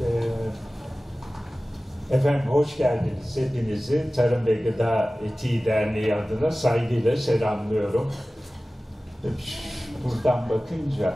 Ee, Efendim hoş geldiniz. Hepinizi Tarım ve Gıda Etiği Derneği adına saygıyla selamlıyorum. Buradan bakınca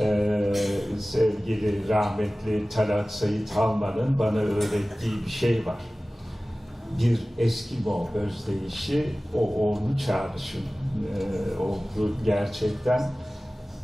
eee, sevgili rahmetli Talat Sayit Halman'ın bana öğrettiği bir şey var. Bir Eskimo özdeyişi, o onu çağrışım eee, oldu gerçekten.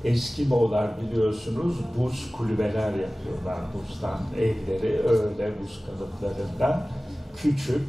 Eskimolar biliyorsunuz buz kulübeler yapıyorlar buzdan. Evleri öyle buz kalıplarından küçük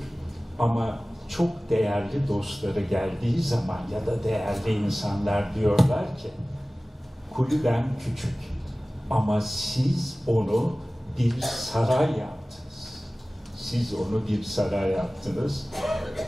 ama çok değerli dostları geldiği zaman ya da değerli insanlar diyorlar ki kulübem küçük ama siz onu bir saray yaptınız. Siz onu bir saray yaptınız.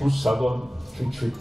Bu salon küçük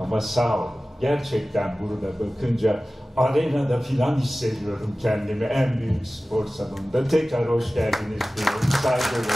ama sağ olun. Gerçekten burada bakınca arenada filan hissediyorum kendimi en büyük spor salonunda. Tekrar hoş geldiniz diyorum. Efendim.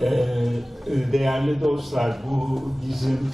Ee, değerli dostlar, bu bizim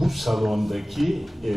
bu salondaki e,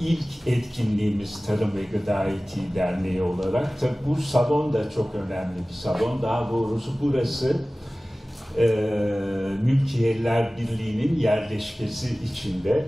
ilk etkinliğimiz Tarım ve Gıda Etiği Derneği olarak. Tabii bu salon da çok önemli bir salon. Daha doğrusu burası e, Mülkiyeliler Birliği'nin yerleşkesi içinde.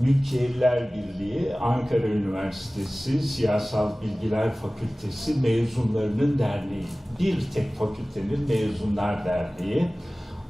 Mülkiyeliler Birliği, Ankara Üniversitesi Siyasal Bilgiler Fakültesi mezunlarının derneği. Bir tek fakültenin mezunlar derneği.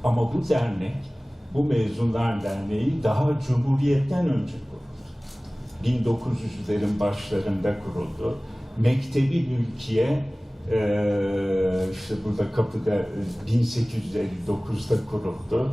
Ama bu dernek, bu mezunlar derneği daha Cumhuriyet'ten önce kuruldu. 1900'lerin başlarında kuruldu. Mektebi Mülkiye ee, işte burada kapıda e, 1859'da kuruldu.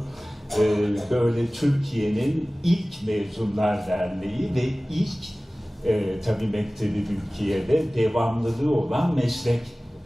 Ee, böyle Türkiye'nin ilk mezunlar derneği ve ilk e, tabii Mektebi Mülkiye'de devamlılığı olan meslek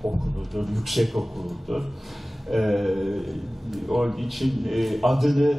okuludur, yüksek okuludur. Ee, onun için e, adını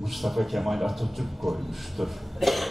Mustafa Kemal Atatürk koymuştur.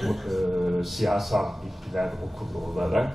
E, siyasal bilgiler okulu olarak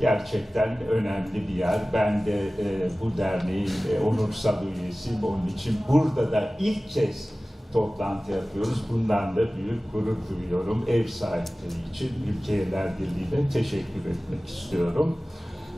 gerçekten önemli bir yer. Ben de e, bu derneğin e, onursal üyesiyim. Onun için burada da ilk kez toplantı yapıyoruz. Bundan da büyük gurur duyuyorum. Ev sahipleri için Ülkeler Birliği'ne teşekkür etmek istiyorum.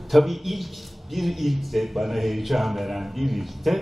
Tabii ilk, bir ilk de bana heyecan veren bir ilk de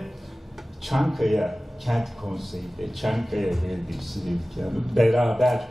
Çankaya Kent Konseyi'nde, Çankaya Belediyesi Hanım beraber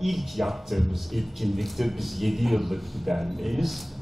ilk yaptığımız etkinliktir. Biz 7 yıllık bir derneğiz.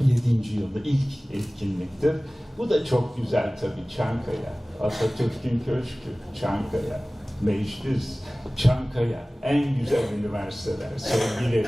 7. yılda ilk etkinliktir. Bu da çok güzel tabii Çankaya. Atatürk'ün köşkü Çankaya. Meclis Çankaya. En güzel üniversiteler. Sevgili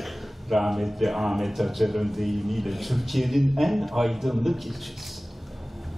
rahmetli Ahmet Acar'ın deyimiyle Türkiye'nin en aydınlık ilçesi.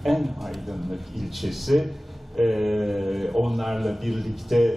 En aydınlık ilçesi. Ee, onlarla birlikte e,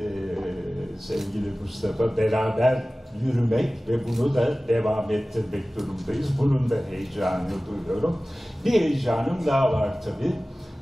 sevgili Mustafa beraber yürümek ve bunu da devam ettirmek durumdayız. Bunun da heyecanını duyuyorum. Bir heyecanım daha var tabii.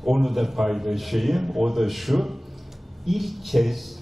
Onu da paylaşayım. O da şu. İlk kez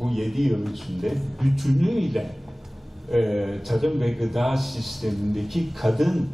bu yedi yıl içinde bütünüyle e, tarım ve gıda sistemindeki kadın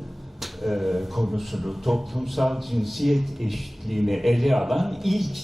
e, konusunu, toplumsal cinsiyet eşitliğini ele alan ilk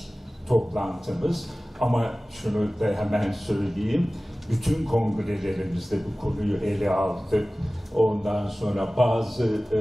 toplantımız. Ama şunu da hemen söyleyeyim. Bütün kongrelerimizde bu konuyu ele aldık. Ondan sonra bazı e,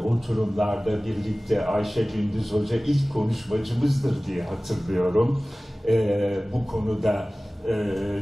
oturumlarda birlikte Ayşe Gündüz Hoca ilk konuşmacımızdır diye hatırlıyorum. E, bu konuda e,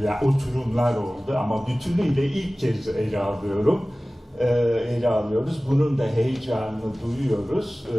ya oturumlar oldu ama bütünüyle ilk kez ele alıyorum e, ele alıyoruz. Bunun da heyecanını duyuyoruz e,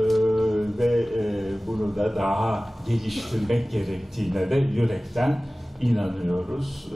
ve e, bunu da daha geliştirmek gerektiğine de yürekten inanıyoruz.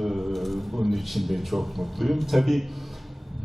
Bunun için de çok mutluyum. Tabii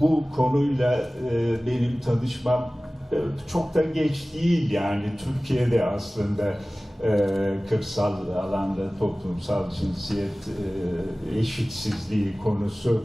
bu konuyla benim tanışmam çok da geç değil yani Türkiye'de aslında e, kırsal alanda toplumsal cinsiyet e, eşitsizliği konusu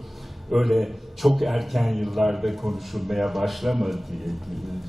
öyle çok erken yıllarda konuşulmaya başlamadı diye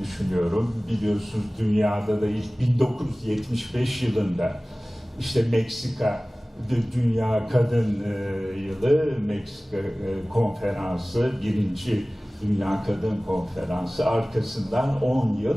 düşünüyorum. Biliyorsunuz dünyada da ilk 1975 yılında işte Meksika Dünya Kadın e, Yılı Meksika e, Konferansı, birinci Dünya Kadın Konferansı arkasından 10 yıl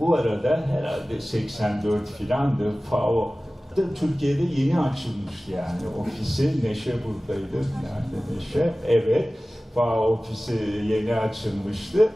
bu arada herhalde 84 filandı FAO Türkiye'de yeni açılmıştı yani ofisi. Neşe buradaydı. Nerede Neşe? Evet. FAO ofisi yeni açılmıştı.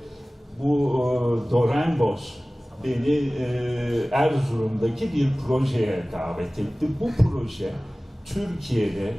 bu e, Dorenbos beni e, Erzurum'daki bir projeye davet etti. Bu proje Türkiye'de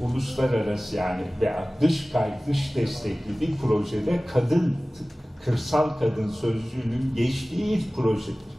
uluslararası yani veya dış dış destekli bir projede kadın, kırsal kadın sözcüğünün geçtiği ilk projedir.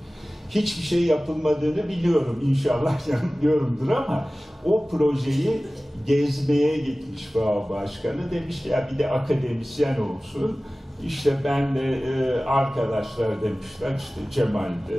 Hiçbir şey yapılmadığını biliyorum inşallah yanılıyorumdur ama o projeyi gezmeye gitmiş FAO Başkanı demiş ya bir de akademisyen olsun. İşte ben de e, arkadaşlar demişler işte Cemal e,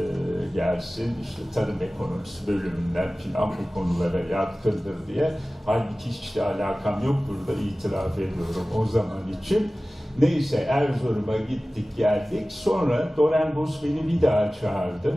gelsin işte tarım ekonomisi bölümünden filan bu konulara yatkındır diye. Halbuki hiç de alakam yok burada itiraf ediyorum o zaman için. Neyse Erzurum'a gittik geldik. Sonra Dorenbos beni bir daha çağırdı.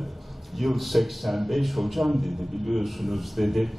Yıl 85 hocam dedi biliyorsunuz dedi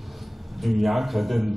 Dünya Kadın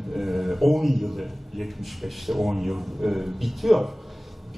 e, 10 yılı 75'te 10 yıl e, bitiyor.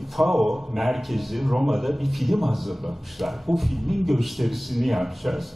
FAO merkezi Roma'da bir film hazırlamışlar. Bu filmin gösterisini yapacağız.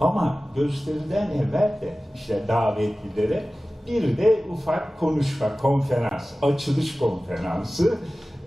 Ama gösteriden evvel de işte davetlilere bir de ufak konuşma, konferans, açılış konferansı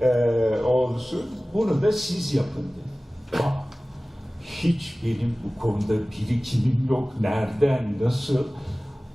e, olsun. Bunu da siz yapın dedi. Hiç benim bu konuda birikimim yok. Nereden, nasıl?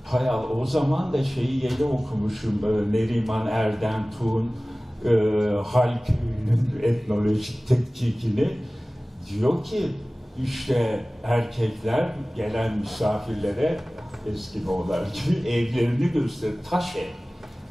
Hay Allah, o zaman da şeyi yeni okumuşum. Neriman Erdem Tuğ'un e, Halköy'ünün etnolojik tetkikini. Diyor ki işte erkekler gelen misafirlere Eskimoğullar gibi evlerini gösterir. Taş ev.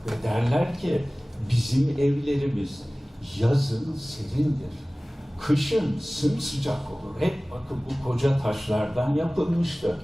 Ve derler ki bizim evlerimiz yazın serindir. Kışın sımsıcak olur. Hep bakın bu koca taşlardan yapılmıştır.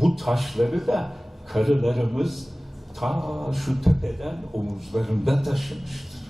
Bu taşları da karılarımız ta şu tepeden omuzlarında taşımıştır.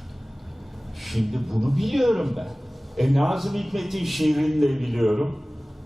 Şimdi bunu biliyorum ben. E Nazım Hikmet'in şiirini de biliyorum.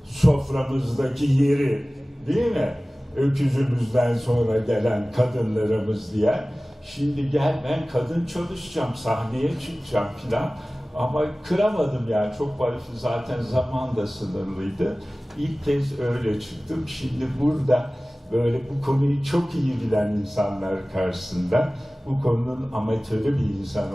Soframızdaki yeri değil mi? Öküzümüzden sonra gelen kadınlarımız diye. Şimdi gel ben kadın çalışacağım, sahneye çıkacağım filan. Ama kıramadım yani çok var zaten zaman da sınırlıydı. İlk kez öyle çıktım. Şimdi burada böyle bu konuyu çok iyi bilen insanlar karşısında bu konunun amatörü bir insan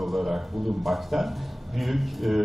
olarak bulunmaktan büyük e,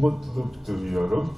mutluluk duyuyorum.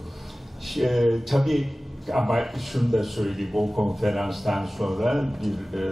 E, tabii ama şunu da söyleyeyim, o konferanstan sonra bir e,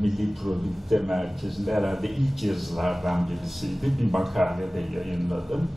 Milli Produkte Merkezi'nde herhalde ilk yazılardan birisiydi. Bir makale de yayınladım.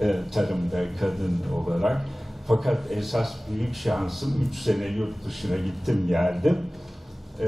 E, tarımda kadın olarak. Fakat esas büyük şansım 3 sene yurt dışına gittim geldim. Ee,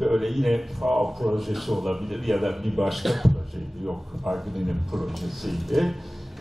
böyle yine FAO projesi olabilir ya da bir başka projeydi. Yok, Agri'nin projesiydi.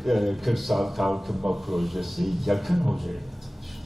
Ee, Kırsal Kalkınma Projesi Yakın Hoca'yla tanıştım.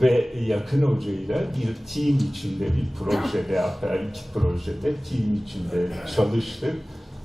Ve Yakın Hoca'yla bir team içinde bir projede hatta iki projede team içinde çalıştık.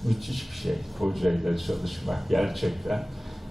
Müthiş bir şey hocayla çalışmak gerçekten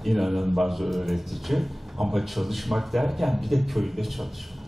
inanılmaz öğretici. Ama çalışmak derken bir de köyde çalışmak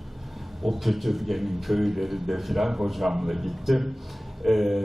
o Kötürge'nin köylerinde filan hocamla gittim. Ee,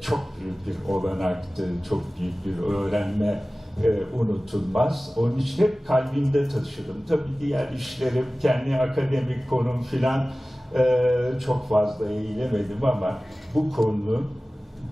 çok büyük bir olanaktı, çok büyük bir öğrenme e, unutulmaz. Onun için hep kalbimde taşıdım. Tabii diğer işlerim, kendi akademik konum filan e, çok fazla eğilemedim ama bu konu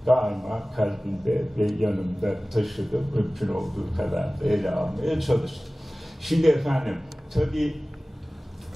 daima kalbimde ve yanımda taşıdım. Mümkün olduğu kadar da ele almaya çalıştım. Şimdi efendim, tabii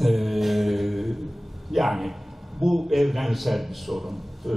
ee, yani bu evrensel bir sorun. Ee,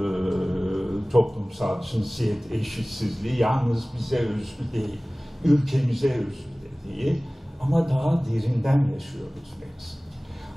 toplumsal cinsiyet eşitsizliği yalnız bize özgü değil, ülkemize özgü de değil ama daha derinden yaşıyoruz biz.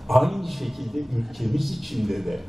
Aynı şekilde ülkemiz içinde de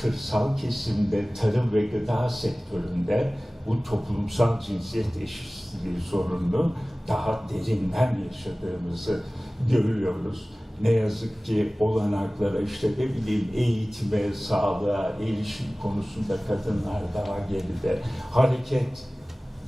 kırsal kesimde, tarım ve gıda sektöründe bu toplumsal cinsiyet eşitsizliği sorununu daha derinden yaşadığımızı görüyoruz ne yazık ki olanaklara işte ne bileyim eğitime, sağlığa, erişim konusunda kadınlar daha geride. Hareket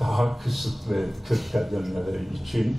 daha kısıtlı kırk kadınları için.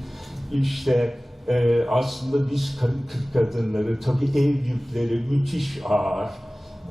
İşte e, aslında biz kırk kadınları tabii ev yükleri müthiş ağır.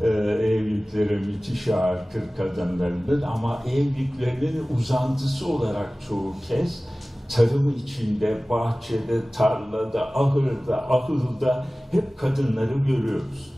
E, ev yükleri müthiş ağır kırk kadınlarının ama ev yüklerinin uzantısı olarak çoğu kez tarım içinde, bahçede, tarlada, ahırda, ahılda hep kadınları görüyoruz.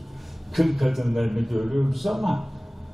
Kır kadınlarını görüyoruz ama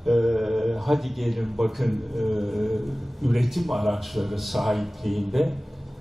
e, hadi gelin bakın e, üretim araçları sahipliğinde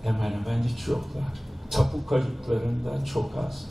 hemen hemen hiç yoklar. Tapu kayıtlarında çok az.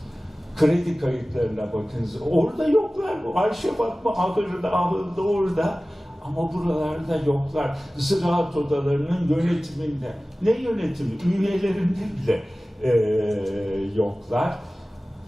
Kredi kayıtlarına bakınız. Orada yoklar. Ayşe Fatma ahırda, ahırda orada. Ama buralarda yoklar. Ziraat odalarının yönetiminde. Ne yönetimi? Üyelerinde bile eee, yoklar.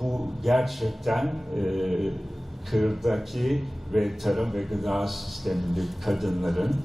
Bu gerçekten eee kırdaki ve tarım ve gıda sistemindeki kadınların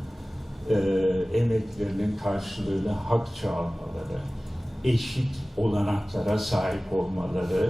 eee emeklerinin karşılığını hakça almaları, eşit olanaklara sahip olmaları,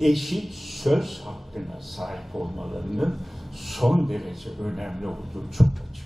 eşit söz hakkına sahip olmalarının son derece önemli olduğu çok açık.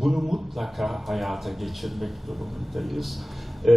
Bunu mutlaka hayata geçirmek durumundayız. Eee,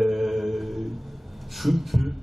çünkü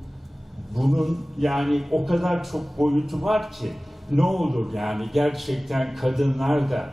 bunun yani o kadar çok boyutu var ki ne olur yani gerçekten kadınlar da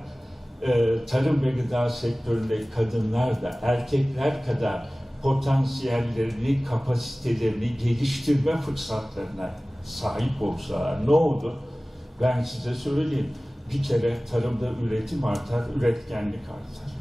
e, tarım ve gıda sektöründeki kadınlar da erkekler kadar potansiyellerini, kapasitelerini geliştirme fırsatlarına sahip olsalar ne olur? Ben size söyleyeyim. Bir kere tarımda üretim artar, üretkenlik artar.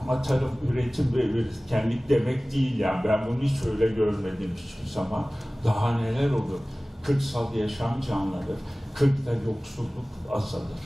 Ama tarım, üretim ve üretkenlik demek değil yani. Ben bunu hiç öyle görmedim hiçbir zaman. Daha neler olur? Kırsal yaşam canlanır. Kırkta yoksulluk azalır.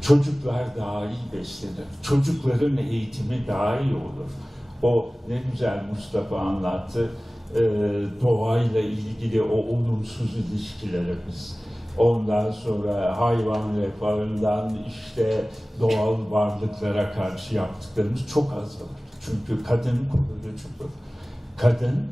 Çocuklar daha iyi beslenir. Çocukların eğitimi daha iyi olur. O ne güzel Mustafa anlattı. Ee, doğayla ilgili o olumsuz ilişkilerimiz. Ondan sonra hayvan refahından işte doğal varlıklara karşı yaptıklarımız çok azalır. Çünkü kadın koruyucudur. Kadın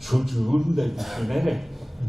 çocuğun da düşünerek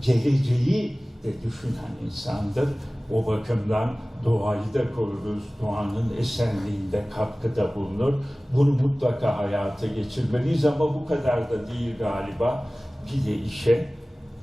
geleceği de düşünen insandır. O bakımdan doğayı da koruruz, doğanın esenliğinde katkıda bulunur. Bunu mutlaka hayata geçirmeliyiz ama bu kadar da değil galiba. Bir de işe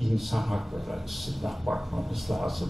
insan hakları açısından bakmamız lazım.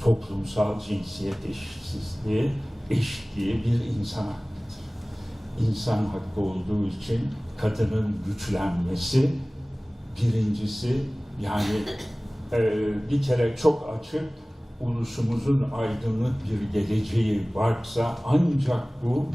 Toplumsal cinsiyet eşitsizliği, eşitliği bir insan hakkıdır. İnsan hakkı olduğu için kadının güçlenmesi birincisi yani bir kere çok açık ulusumuzun aydınlık bir geleceği varsa ancak bu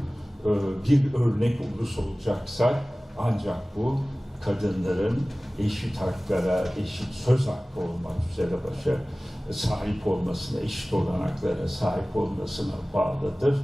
e, bir örnek ulus olacaksa ancak bu kadınların eşit haklara, eşit söz hakkı olmak üzere başa sahip olmasına, eşit olanaklara sahip olmasına bağlıdır.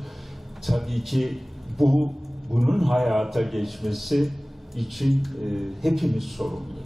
Tabii ki bu bunun hayata geçmesi için e, hepimiz sorumluyuz.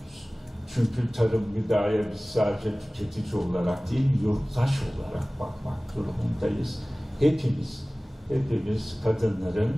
Çünkü tarım gıdaya biz sadece tüketici olarak değil, yurttaş olarak bakmak durumundayız. Hepimiz, hepimiz kadınların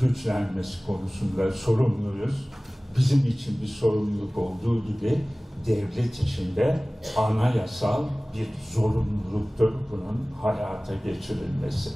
güçlenmesi konusunda sorumluyuz. Bizim için bir sorumluluk olduğu gibi devlet için de anayasal bir zorunluluktur bunun hayata geçirilmesi.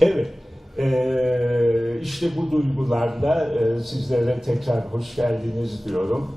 Evet, eee, işte bu duygularla sizlere tekrar hoş geldiniz diyorum.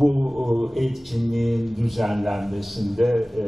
Bu e, etkinliğin düzenlenmesinde e,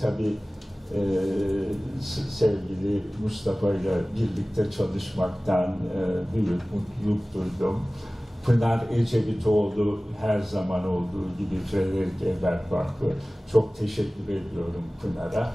tabii e, sevgili Mustafa ile birlikte çalışmaktan e, büyük mutluluk duydum. Pınar Ecevitoğlu her zaman olduğu gibi Frederick Ebert Vakfı çok teşekkür ediyorum Pınar'a.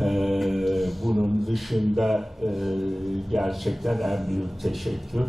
E, bunun dışında e, gerçekten en büyük teşekkür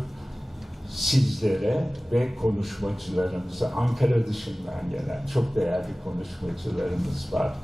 sizlere ve konuşmacılarımıza, Ankara dışından gelen çok değerli konuşmacılarımız var.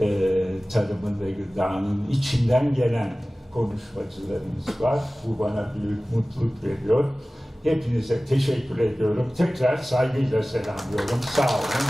Ee, tarımın ve gıdanın içinden gelen konuşmacılarımız var. Bu bana büyük mutluluk veriyor. Hepinize teşekkür ediyorum. Tekrar saygıyla selamlıyorum. Sağ olun.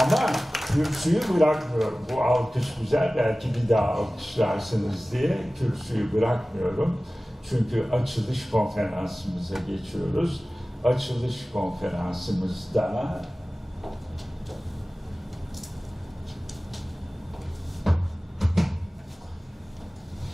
Ama kürsüyü bırakmıyorum. Bu alkış güzel. Belki bir daha alkışlarsınız diye kürsüyü bırakmıyorum. Çünkü açılış konferansımıza geçiyoruz. Açılış konferansımızda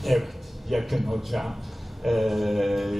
Evet, Yakın Hocam. Ee,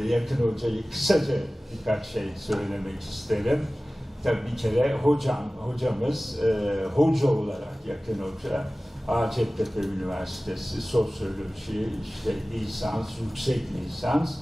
yakın Hoca'yı kısaca birkaç şey söylemek isterim. Tabii bir kere hocam, hocamız e, hoca olarak Yakın Hoca, Hacettepe Üniversitesi Sosyoloji, işte lisans, yüksek lisans.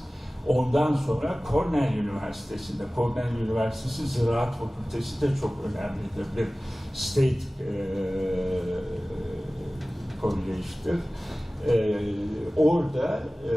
Ondan sonra Cornell Üniversitesi'nde, Cornell Üniversitesi Ziraat Fakültesi de çok önemlidir. Bir state e, college'dir. Ee, orada e,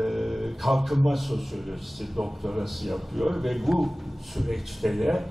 kalkınma sosyolojisi doktorası yapıyor ve bu süreçte de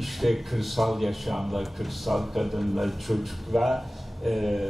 işte kırsal yaşamla, kırsal kadınla, çocukla e,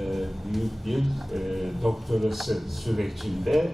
büyük bir e, doktorası sürecinde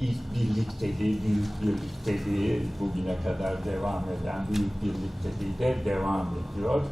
ilk birlikteliği, büyük birlikteliği bugüne kadar devam eden büyük birlikteliği de devam ediyor.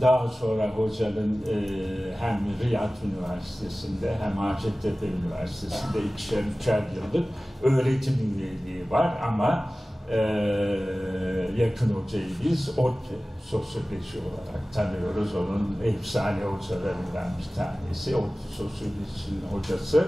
Daha sonra hocanın e, hem Riyad Üniversitesi'nde hem Hacettepe Üniversitesi'nde ikişer üçer yıllık öğretim üyeliği var ama e, yakın hocayı biz ODTÜ sosyoloji olarak tanıyoruz. Onun efsane hocalarından bir tanesi. ODTÜ sosyolojisinin hocası.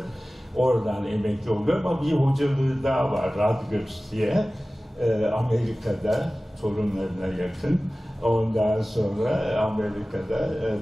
Oradan emekli oluyor ama bir hocalığı daha var Rutgers diye. E, Amerika'da torunlarına yakın. Ondan sonra Amerika'da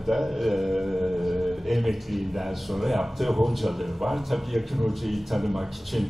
da e, emekliğinden sonra yaptığı hocalığı var. Tabii yakın hocayı tanımak için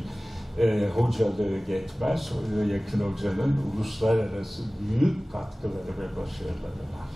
e, hocalığı yetmez. E, Yakın hocanın uluslararası büyük katkıları ve başarıları var.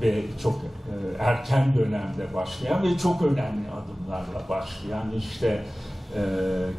Ve çok e, erken dönemde başlayan ve çok önemli adımlarla başlayan işte e,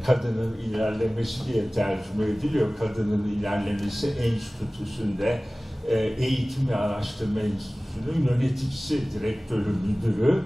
kadının ilerlemesi diye tercüme ediliyor. Kadının ilerlemesi enstitüsünde e, eğitim ve araştırma enstitüsünün yöneticisi, direktörü, müdürü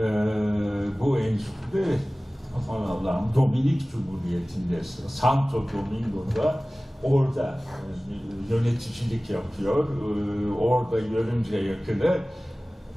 e, bu enstitüde aman Allah'ım Dominik Cumhuriyeti'nde Santo Domingo'da orada e, yöneticilik yapıyor. E, orada görünce yakını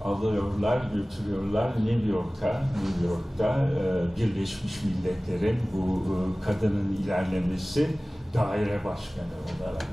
alıyorlar, götürüyorlar New York'a. New York'ta e, Birleşmiş Milletler'in bu kadının ilerlemesi daire başkanı olarak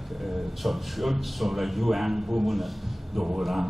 çalışıyor. Sonra UN Women'ı doğuran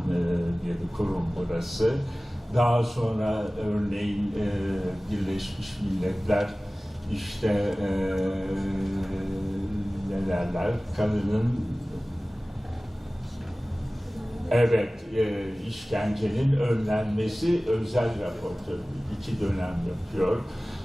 bir kurum burası. Daha sonra örneğin e, Birleşmiş Milletler işte e, ne derler kadının Evet, e, işkencenin önlenmesi özel raportörü iki dönem yapıyor.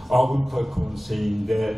Avrupa Konseyi'nde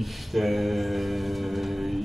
işte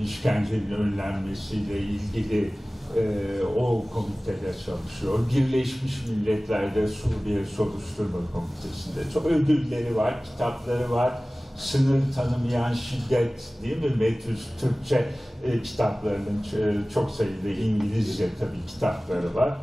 işkencenin önlenmesiyle ilgili e, o komitede çalışıyor. Birleşmiş Milletler'de Suriye Soruşturma Komitesi'nde çok ödülleri var, kitapları var. Sınır tanımayan şiddet değil mi? Metüs Türkçe e, kitaplarının ç- çok sayıda İngilizce tabii kitapları var.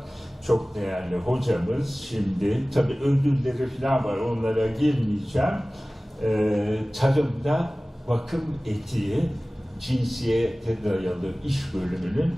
Çok değerli hocamız şimdi tabii ödülleri falan var onlara girmeyeceğim. E, tarımda bakım etiği cinsiyete dayalı iş bölümünün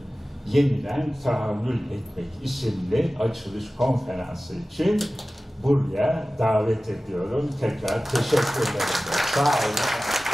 yeniden tahammül etmek isimli açılış konferansı için buraya davet ediyorum. Tekrar teşekkür ederim. Sağ olun.